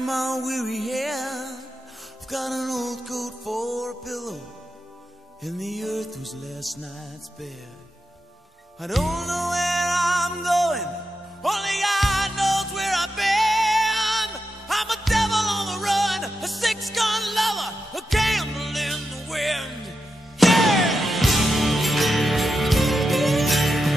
My weary head. I've got an old coat for a pillow, and the earth was last night's bed. I don't know where.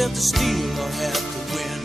have to steal or have to win.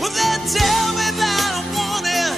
Well, they tell me that I'm wanted.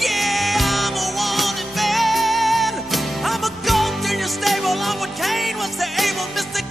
Yeah, I'm a wanted man. I'm a goat in your stable. I'm what Cain was the Abel, Mr.